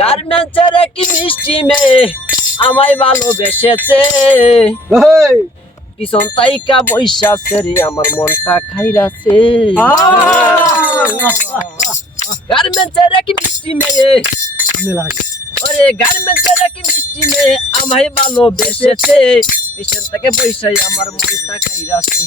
গার্মেন্টসের কি মিষ্টি মেয়ে আমায় ভালোবেসেছে। পিছন তাইকা বৈশাছে রে আমার মনটা খাইরাছে। গার্মেন্টসের কি মিষ্টি মেয়ে। ওরে গার্মেন্টসের কি মিষ্টি মেয়ে আমায় ভালোবেসেছে। পিছন থেকে বৈশাই আমার মনটা খাইরাছে।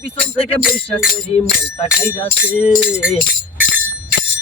পিছন থেকে বৈশাছে রে মনটা খাইরাছে।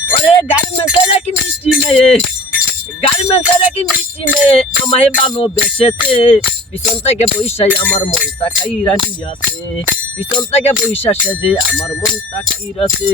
ওরে গার্মেন্টসের কি মিষ্টি মেয়ে গার্মেন্টসের কি মিষ্টি মেয়ে আমায় ভালোবেসেছে পিছন থেকে বৈশাই আমার মনটা খাইরা নিয়াছে পিছন থেকে বৈশাসে যে আমার মনটা খাইরাছে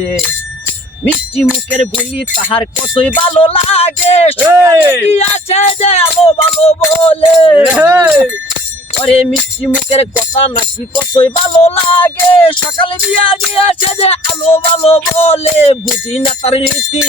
মিষ্টি মুখের বলি তাহার কতই ভালো লাগে সকালে যে আলো ভালো বলে ওরে মিষ্টি মুখের কথা নাকি কতই ভালো লাগে সকালে বিয়া গিয়াছে যে বলে বুঝি না তার রীতি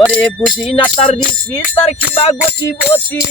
ওরে বুঝি না তার রীতি তার কিবা গতি গতি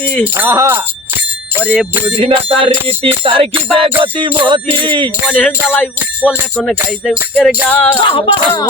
ওরে বুঝি না তার রীতি তার কিবা গতি মতি। মনের জ্বালাই উৎপল এখন গাইতে উকের গা।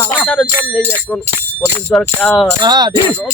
বাসার জন্য এখন বলের দরকার।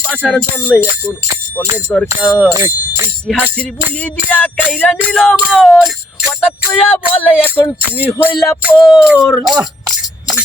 বাসার জন্য এখন বলের দরকার। মিষ্টি হাসির বুলি দিয়া কাইরা নিল মন। হঠাৎ কইয়া বলে এখন তুমি হইলা পর।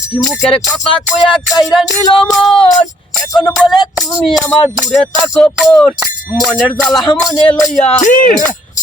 মিষ্টি মুখের কথা কয়া কাইরা নিল মন। এখন বলে তুমি আমার দূরে থাকো পর। মনের জ্বালা মনে লইয়া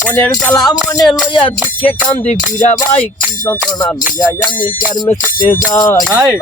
মনের জ্বালা মনে লইয়া দুঃখে কান্দি ঘুরা ভাই কি যন্ত্রণা লইয়া আমি গার্মেন্টসে যাই।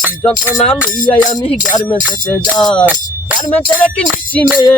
কি যন্ত্রণা লইয়া আমি গার্মেন্টসে যাই। গার্মেন্টসের কি মিষ্টি মেয়ে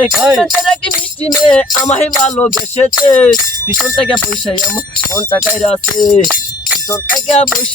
কি মিষ্টি মেয়ে আমায় ভালোবেসেছে। পিছন থেকে পয়সা আমার মনটা কাইরাছে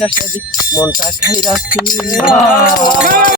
রাখি মনটা খাইরাছে